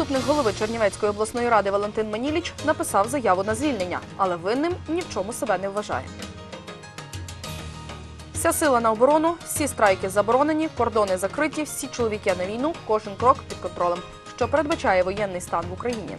Заступник голови Чернівецької обласної ради Валентин Маніліч написав заяву на звільнення, але винним ні в чому себе не вважає. Вся сила на оборону, всі страйки заборонені, кордони закриті, всі чоловіки на війну, кожен крок під контролем, що передбачає воєнний стан в Україні.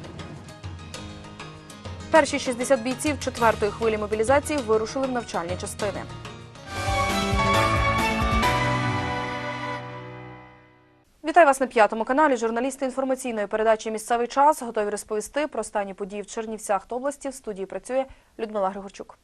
Перші 60 бійців четвертої хвилі мобілізації вирушили в навчальні частини. Вітаю вас на п'ятому каналі. Журналісти інформаційної передачі Місцевий час готові розповісти про останні події в Чернівцях та області. В студії працює Людмила Григорчук.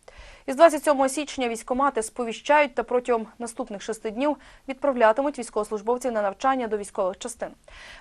Із 27 січня військомати сповіщають та протягом наступних шести днів відправлятимуть військовослужбовців на навчання до військових частин.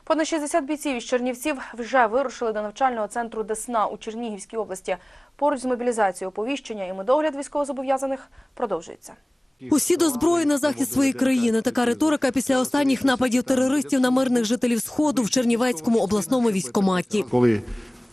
Понад 60 бійців із Чернівців вже вирушили до навчального центру Десна у Чернігівській області. Поруч з мобілізацією оповіщення і медогляд військовозобов'язаних продовжується. Усі до зброї на захист своєї країни. Така риторика після останніх нападів терористів на мирних жителів сходу в Чернівецькому обласному військоматі. Коли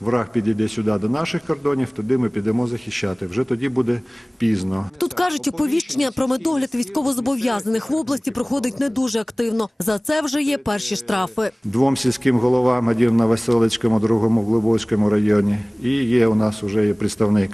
враг підійде сюди до наших кордонів, тоді ми підемо захищати. Вже тоді буде пізно. Тут кажуть, оповіщення про медогляд військовозобов'язаних в області проходить не дуже активно. За це вже є перші штрафи. Двом сільським головам, один на Веселицькому, другому в Глибоцькому районі. І є у нас вже є представник,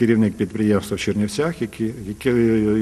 керівник підприємства в Чернівцях, який, який,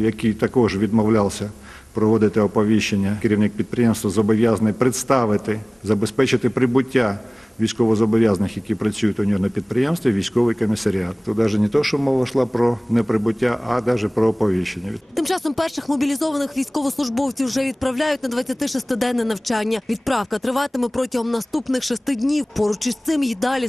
який також відмовлявся проводити оповіщення. Керівник підприємства зобов'язаний представити, забезпечити прибуття військовозобов'язаних, які працюють у нього на підприємстві, військовий комісаріат. Тут навіть не то, що мова йшла про неприбуття, а навіть про оповіщення. Тим часом перших мобілізованих військовослужбовців вже відправляють на 26-денне навчання. Відправка триватиме протягом наступних шести днів. Поруч із цим й далі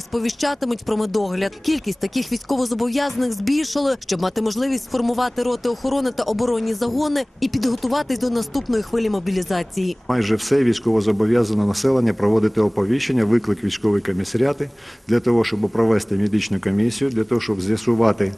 сповіщатимуть про медогляд. Кількість таких військовозобов'язаних збільшили, щоб мати можливість сформувати роти охорони та оборонні загони і підготуватись до наступної хвилі мобілізації. Майже все військовозобов'язане населення проводити оповіщення, виклик військові комісаріати для того, щоб провести медичну комісію, для того, щоб з'ясувати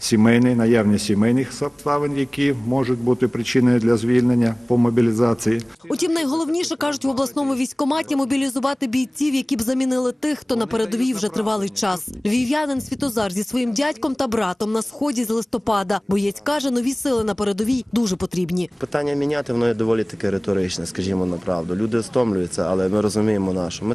сімейний, наявність сімейних обставин, які можуть бути причиною для звільнення по мобілізації. Утім, найголовніше кажуть в обласному військкоматі мобілізувати бійців, які б замінили тих, хто на передовій вже тривалий час. Львів'янин Світозар зі своїм дядьком та братом на сході з листопада. Боєць каже, нові сили на передовій дуже потрібні. Питання міняти воно є доволі таке риторичне, скажімо на правду. Люди стомлюються, але ми розуміємо нашу. Ми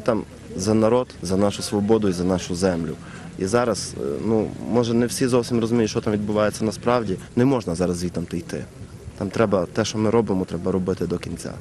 там за народ, за нашу свободу і за нашу землю. І зараз, е, ну може, не всі зовсім розуміють, що там відбувається насправді. Не можна зараз звідти йти. Там треба те, що ми робимо, треба робити до кінця.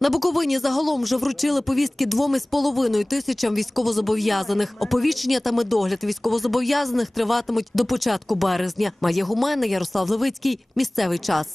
На Буковині загалом вже вручили повістки двом із половиною тисячам військовозобов'язаних. Оповіщення та медогляд військовозобов'язаних триватимуть до початку березня. Має гумена Ярослав Левицький. Місцевий час.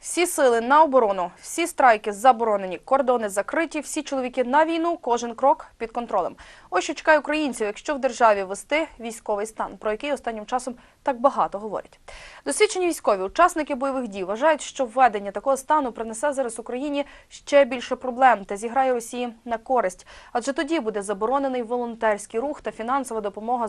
Всі сили на оборону, всі страйки заборонені, кордони закриті, всі чоловіки на війну, кожен крок під контролем. Ось що чекає українців, якщо в державі вести військовий стан, про який останнім часом так багато говорять. Досвідчені військові, учасники бойових дій вважають, що введення такого стану принесе зараз Україні ще більше проблем та зіграє Росії на користь. Адже тоді буде заборонений волонтерський рух та фінансова допомога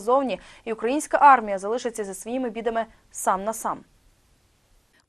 зовні, і українська армія залишиться зі своїми бідами сам на сам.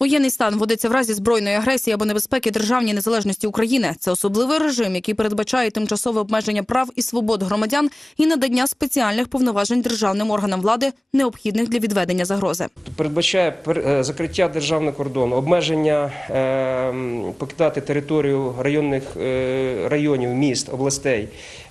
Воєнний стан вводиться в разі збройної агресії або небезпеки державній незалежності України. Це особливий режим, який передбачає тимчасове обмеження прав і свобод громадян і надання спеціальних повноважень державним органам влади, необхідних для відведення загрози. передбачає пер- е, закриття державного кордону, обмеження е, покидати територію районних е, районів, міст, областей,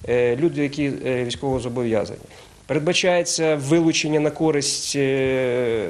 е, люди, які військово зобов'язані. Передбачається вилучення на користь е,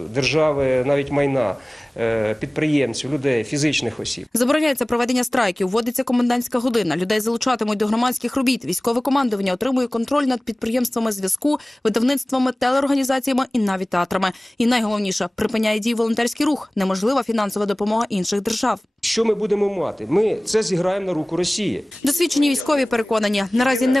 держави, навіть майна е, підприємців, людей, фізичних осіб. Забороняється проведення страйків, вводиться комендантська година. Людей залучатимуть до громадських робіт. Військове командування отримує контроль над підприємствами зв'язку, видавництвами, телеорганізаціями і навіть театрами. І найголовніше припиняє дій волонтерський рух, неможлива фінансова допомога інших держав. Що ми будемо мати? Ми це зіграємо на руку Росії. Досвідчені військові переконані, наразі не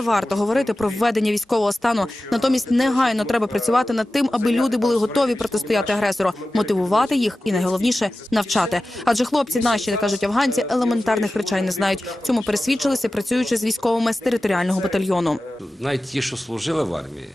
варто говорити про введення військового стану. Натомість негайно треба працювати над тим, аби люди були готові протистояти агресору, мотивувати їх і найголовніше навчати. Адже хлопці наші, кажуть афганці, елементарних речей не знають. Цьому пересвідчилися, працюючи з військовими з територіального батальйону. навіть ті, що служили в армії,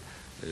е,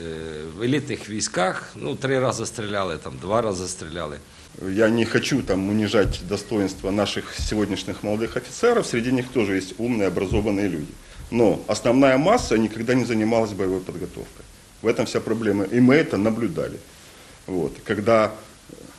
в елітних військах, ну, три рази стріляли, там, два рази стріляли. Я не хочу там унижать достоинство наших сегодняшних молодых офицеров. Среди них тоже есть умные, образованные люди. Но основная масса никогда не занималась боевой подготовкой. В этом вся проблема. И мы это наблюдали. Вот. Когда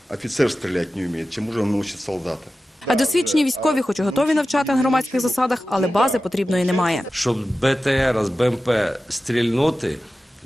офицер стрелять не умеет, чему же он научит солдата? А досвідчені військові, хоч і готові навчати на громадських засадах, але бази потрібної немає. Щоб БТР з БМП стрільнути,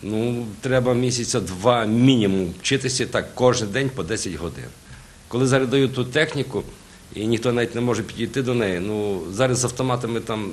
ну, треба місяця два мінімум вчитися так кожен день по 10 годин. Коли зараз дають ту техніку, і ніхто навіть не може підійти до неї, ну, зараз з автоматами там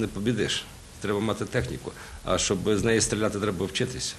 не побідиш. Треба мати техніку. А щоб з неї стріляти, треба вчитися.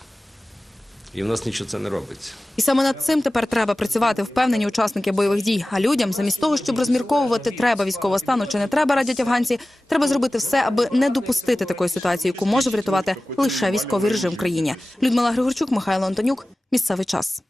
І в нас нічого це не робиться. І саме над цим тепер треба працювати впевнені учасники бойових дій. А людям, замість того, щоб розмірковувати, треба військового стану чи не треба, радять афганці, треба зробити все, аби не допустити такої ситуації, яку може врятувати лише військовий режим в країні. Людмила Григорчук, Михайло Антонюк. Місцевий час.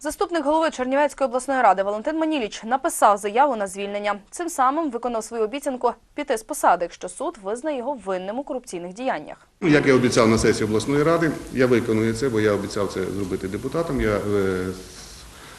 Заступник голови Чернівецької обласної ради Валентин Маніліч написав заяву на звільнення. Цим самим виконав свою обіцянку піти з посади, якщо суд визнає його винним у корупційних діяннях. Ну, Як я обіцяв на сесії обласної ради, я виконую це, бо я обіцяв це зробити депутатам. Я е,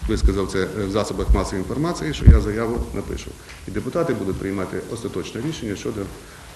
висказав це в засобах масової інформації, що я заяву напишу. І депутати будуть приймати остаточне рішення щодо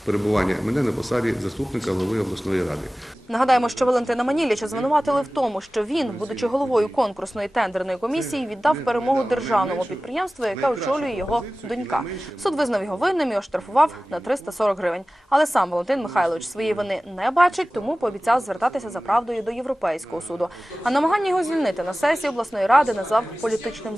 перебування мене на посаді заступника голови обласної ради. Нагадаємо, що Валентина Маніліча звинуватили в тому, що він, будучи головою конкурсної тендерної комісії, віддав перемогу державному підприємству, яке очолює його донька. Суд визнав його винним і оштрафував на 340 гривень. Але сам Валентин Михайлович своєї вини не бачить, тому пообіцяв звертатися за правдою до Європейського суду. А намагання його звільнити на сесії обласної ради назвав політичним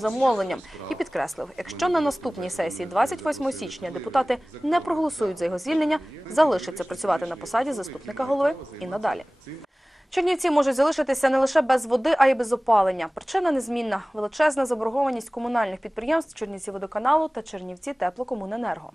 замовленням і підкреслив, якщо на наступній сесії 28 січня депутати не проголосують за його звільнення, залишиться працювати на посаді заступника голови і надалі. Чернівці можуть залишитися не лише без води, а й без опалення. Причина незмінна – величезна заборгованість комунальних підприємств Чернівці водоканалу та Чернівці теплокомуненерго.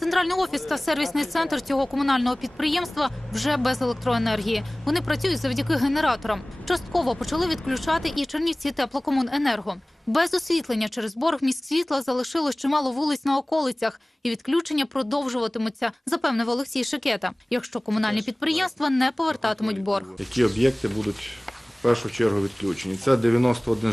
Центральний офіс та сервісний центр цього комунального підприємства вже без електроенергії. Вони працюють завдяки генераторам. Частково почали відключати і Чернівці теплокомуненерго. Без освітлення через борг міськсвітла залишилось чимало вулиць на околицях, і відключення продовжуватимуться, запевнив Олексій Шикета, якщо комунальні підприємства не повертатимуть борг. які об'єкти будуть в першу чергу відключені. Це 91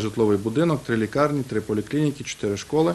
житловий будинок, 3 лікарні, 3 поліклініки, 4 школи,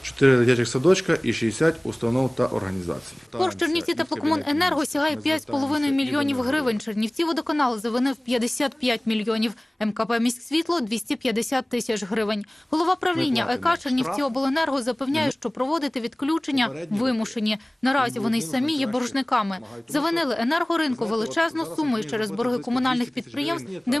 4 дитячих садочка і 60 установ та організацій. Борг Чернівці теплокомуненерго сягає 5,5 мільйонів гривень. Чернівці водоканал завинив 55 мільйонів. МКП «Міськсвітло» – 250 тисяч гривень. Голова правління ЕК Чернівці обленерго запевняє, що проводити відключення вимушені. Наразі вони й самі є боржниками. Завинили енергоринку величезну суму і через борги комунальних підприємств не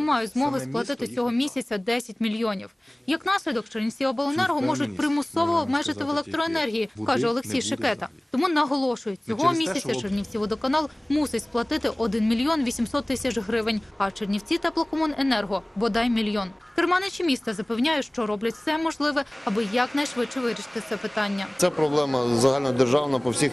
мають змоги сплатити цього місяця 10 мільйонів. Як наслідок, Чернівці обленерго можуть примусово обмежити в електроенергії, каже Олексій Шикета. Тому наголошують, цього місяця Чернівці водоканал мусить сплатити 1 мільйон 800 тисяч гривень, а Чернівці теплокомуненерго – бодай мільйон. Керманичі міста запевняють, що роблять все можливе, аби якнайшвидше вирішити це питання. Це проблема загальнодержавна по всіх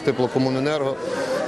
теплокомуненерго.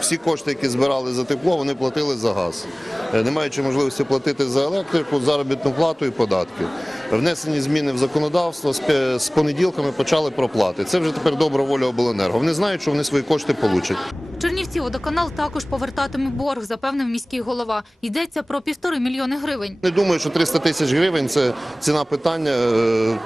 Всі кошти, які збирали за тепло, вони платили за газ. Е, Не маючи можливості платити за електрику, заробітну плату і податки. Внесені зміни в законодавство з понеділками почали проплати. Це вже тепер добра воля обленерго. Вони знають, що вони свої кошти получать. Чернівці водоканал також повертатиме борг, запевнив міський голова. Йдеться про півтори мільйони гривень. Не думаю, що 300 тисяч гривень це ціна питання е,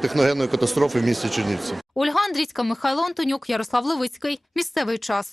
техногенної катастрофи в місті Чернівці. Ольга Андрійська, Михайло Антонюк, Ярослав Левицький. Місцевий час.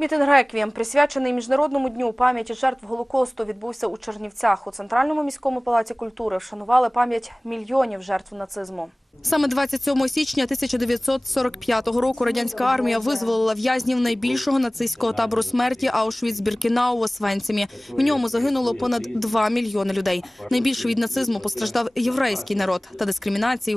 Мітинг «Реквієм», присвячений Міжнародному дню пам'яті жертв Голокосту, відбувся у Чернівцях. У Центральному міському палаці культури вшанували пам'ять мільйонів жертв нацизму. Саме 27 січня 1945 року радянська армія визволила в'язнів найбільшого нацистського табору смерті Аушвіц-Біркінау в Освенцимі. В ньому загинуло понад 2 мільйони людей. Найбільше від нацизму постраждав єврейський народ. Та дискримінації,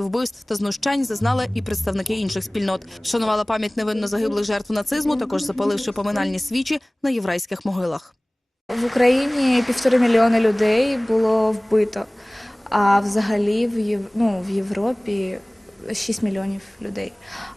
вбивств та знущань зазнали і представники інших спільнот. Шанувала пам'ять невинно загиблих жертв нацизму, також запаливши поминальні свічі на єврейських могилах. В Україні півтори мільйони людей було вбито, а взагалі в Єв... ну, в Європі 6 мільйонів людей.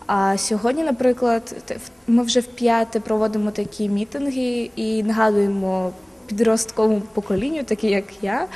А сьогодні, наприклад, в- ми вже вп'яте проводимо такі мітинги і нагадуємо підростковому поколінню, такі як я,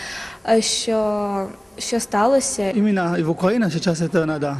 е, що, що сталося. Іменно в Україні зараз це треба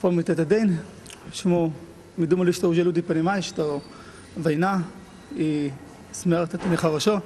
пам'ятати день, чому ми думали, що вже люди розуміють, що війна і смерть – це нехорошо,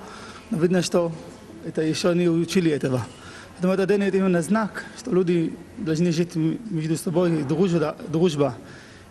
но видно, что это еще не учили этого. Поэтому этот день – это именно знак, что люди должны жить между собой дружба, дружба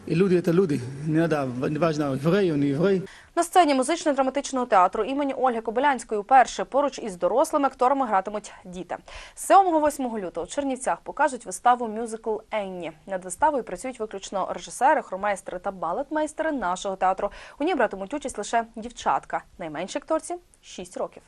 и люди это люди. Не надо, неважно, еврей, он не еврей. На сцені музично-драматичного театру імені Ольги Кобилянської вперше поруч із дорослими акторами гратимуть діти. З 7-8 лютого в Чернівцях покажуть виставу мюзикл Енні. Над виставою працюють виключно режисери, хромейстери та балетмейстери нашого театру. У ній братимуть участь лише дівчатка. Найменшій акторці 6 років.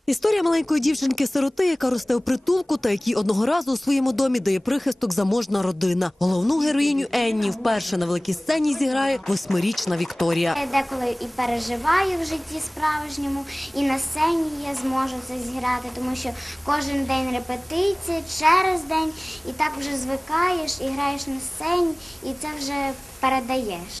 Історія маленької дівчинки-сироти, яка росте у притулку та якій одного разу у своєму домі дає прихисток заможна родина. Головну героїню Енні вперше на великій сцені зіграє восьмирічна Вікторія. Я деколи і переживаю в житті справжньому, і на сцені я зможу це зіграти, тому що кожен день репетиція, через день, і так вже звикаєш і граєш на сцені, і це вже передаєш.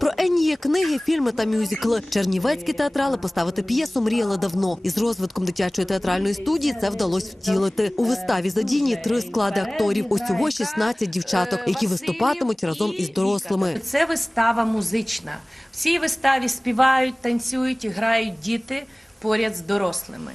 Про Енні є книги, фільми та мюзикли. Чернівецькі театрали поставити п'єсу мріяли давно. І з розвитком дитячої театральної студії це вдалося втілити. У виставі задійні три склади акторів. Усього 16 дівчаток, які виступатимуть разом із дорослими. Це вистава музична. В цій виставі співають, танцюють і грають діти поряд з дорослими.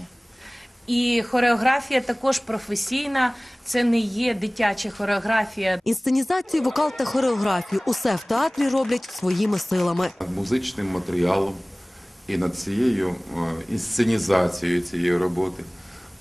І хореографія також професійна. Це не є дитяча хореографія. Інсценізацію, вокал та хореографію усе в театрі роблять своїми силами. музичним матеріалом і над цією е, інсценізацією цієї роботи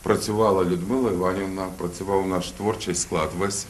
працювала Людмила Іванівна, працював наш творчий склад весь,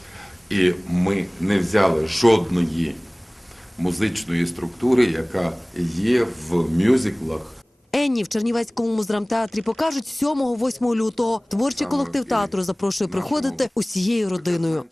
і ми не взяли жодної музичної структури, яка є в мюзиклах Енні в Чернівецькому муздрамтеатрі покажуть 7-8 лютого. Творчий колектив театру запрошує приходити усією родиною.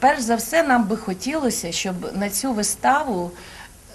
Перш за все, нам би хотілося, щоб на цю виставу,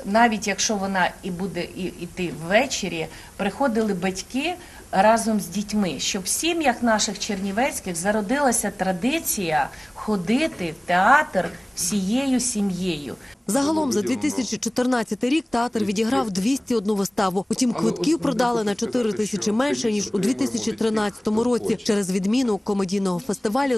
навіть якщо вона і буде іти ввечері, приходили батьки разом з дітьми, щоб в сім'ях наших чернівецьких зародилася традиція ходити в театр всією сім'єю. Загалом за 2014 рік театр відіграв 201 виставу. Утім, квитків продали на 4 тисячі менше ніж у 2013 році через відміну комедійного фестивалю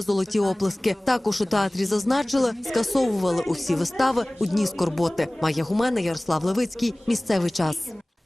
Золоті оплески. Також у театрі зазначили, скасовували усі вистави у дні скорботи. Майя Гумена, Ярослав Левицький. Місцевий час.